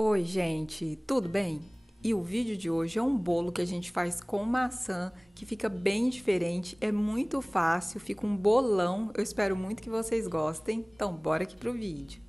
Oi, gente, tudo bem? E o vídeo de hoje é um bolo que a gente faz com maçã, que fica bem diferente, é muito fácil, fica um bolão. Eu espero muito que vocês gostem. Então, bora aqui pro vídeo.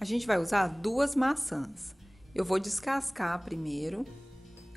A gente vai usar duas maçãs. Eu vou descascar primeiro,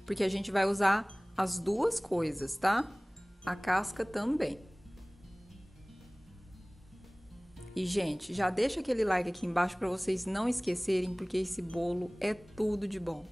porque a gente vai usar as duas coisas, tá? A casca também. E, gente, já deixa aquele like aqui embaixo para vocês não esquecerem, porque esse bolo é tudo de bom.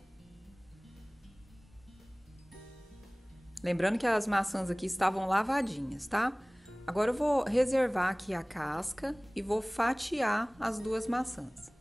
Lembrando que as maçãs aqui estavam lavadinhas, tá? Agora eu vou reservar aqui a casca e vou fatiar as duas maçãs.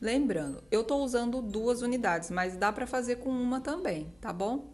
Lembrando, eu tô usando duas unidades, mas dá para fazer com uma também, tá bom?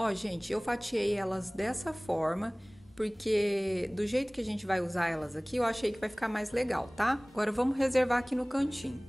Ó, gente, eu fatiei elas dessa forma, porque do jeito que a gente vai usar elas aqui, eu achei que vai ficar mais legal, tá? Agora vamos reservar aqui no cantinho.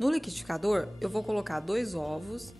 No liquidificador, eu vou colocar dois ovos,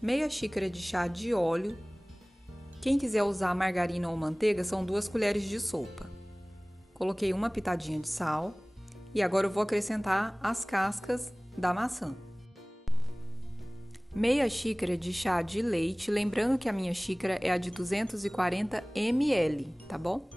meia xícara de chá de óleo. Quem quiser usar margarina ou manteiga, são duas colheres de sopa. Coloquei uma pitadinha de sal e agora eu vou acrescentar as cascas da maçã meia xícara de chá de leite, lembrando que a minha xícara é a de 240 ml, tá bom?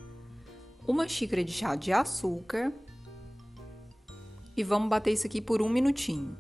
Uma xícara de chá de açúcar e vamos bater isso aqui por um minutinho.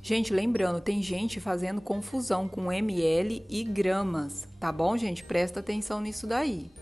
Gente, lembrando, tem gente fazendo confusão com ml e gramas, tá bom, gente? Presta atenção nisso daí.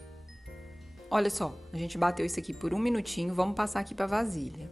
Olha só, a gente bateu isso aqui por um minutinho, vamos passar aqui para vasilha.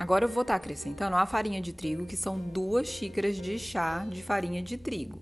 Agora eu vou estar tá acrescentando a farinha de trigo, que são duas xícaras de chá de farinha de trigo.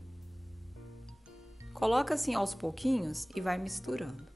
Coloca assim aos pouquinhos e vai misturando.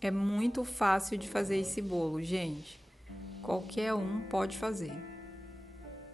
É muito fácil de fazer esse bolo, gente. Qualquer um pode fazer.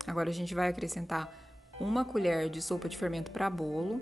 Agora a gente vai acrescentar uma colher de sopa de fermento para bolo.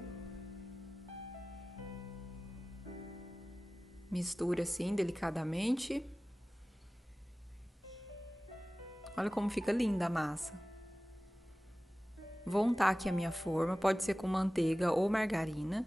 Mistura assim delicadamente. Olha como fica linda a massa. Vou untar aqui a minha forma, pode ser com manteiga ou margarina.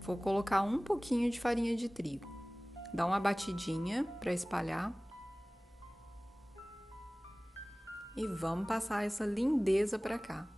Vou colocar um pouquinho de farinha de trigo. Dá uma batidinha para espalhar. E vamos passar essa lindeza para cá.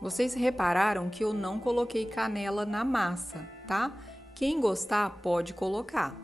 Vocês repararam que eu não coloquei canela na massa, tá? Quem gostar pode colocar,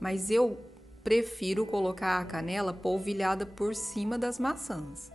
mas eu prefiro colocar a canela polvilhada por cima das maçãs.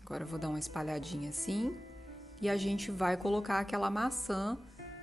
Agora eu vou dar uma espalhadinha assim e a gente vai colocar aquela maçã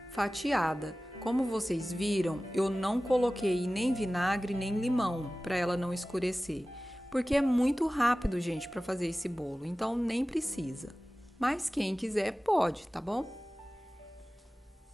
fatiada. Como vocês viram, eu não coloquei nem vinagre nem limão para ela não escurecer, porque é muito rápido, gente, para fazer esse bolo, então nem precisa. Mas quem quiser pode, tá bom?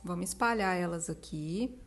Vamos espalhar elas aqui.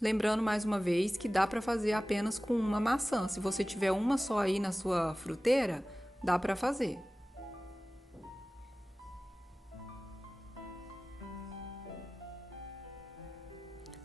Lembrando mais uma vez que dá para fazer apenas com uma maçã. Se você tiver uma só aí na sua fruteira, dá para fazer.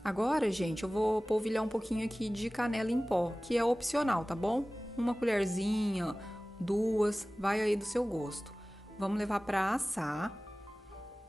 Agora, gente, eu vou polvilhar um pouquinho aqui de canela em pó, que é opcional, tá bom? Uma colherzinha, duas, vai aí do seu gosto. Vamos levar para assar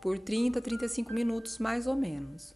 por 30, 35 minutos mais ou menos.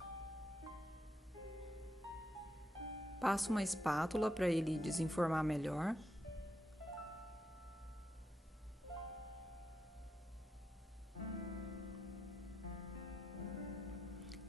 Passo uma espátula para ele desenformar melhor.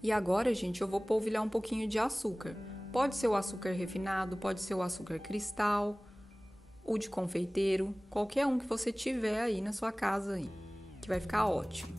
E agora, gente, eu vou polvilhar um pouquinho de açúcar. Pode ser o açúcar refinado, pode ser o açúcar cristal, o de confeiteiro, qualquer um que você tiver aí na sua casa aí, que vai ficar ótimo.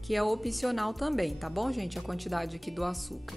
Que é opcional também, tá bom, gente? A quantidade aqui do açúcar.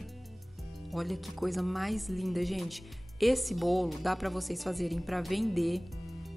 Olha que coisa mais linda, gente. Esse bolo dá para vocês fazerem para vender,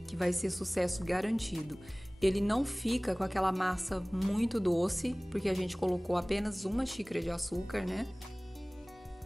que vai ser sucesso garantido ele não fica com aquela massa muito doce, porque a gente colocou apenas uma xícara de açúcar, né?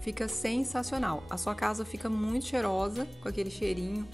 fica sensacional. A sua casa fica muito cheirosa com aquele cheirinho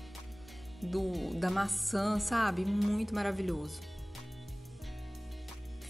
do, da maçã, sabe? Muito maravilhoso.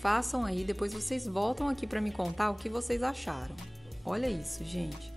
Façam aí, depois vocês voltam aqui para me contar o que vocês acharam. Olha isso, gente.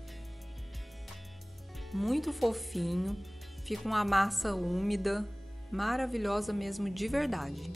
Muito fofinho, fica uma massa úmida, maravilhosa mesmo de verdade.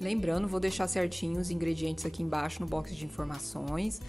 Lembrando, vou deixar certinho os ingredientes aqui embaixo no box de informações.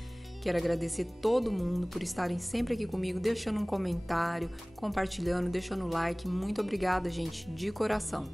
Quero agradecer todo mundo por estarem sempre aqui comigo, deixando um comentário, compartilhando, deixando like. Muito obrigada, gente, de coração.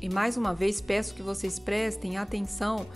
E mais uma vez peço que vocês prestem atenção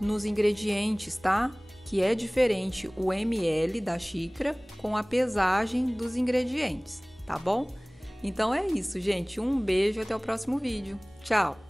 nos ingredientes, tá? Que é diferente o ml da xícara com a pesagem dos ingredientes, tá bom? Então é isso, gente. Um beijo até o próximo vídeo. Tchau!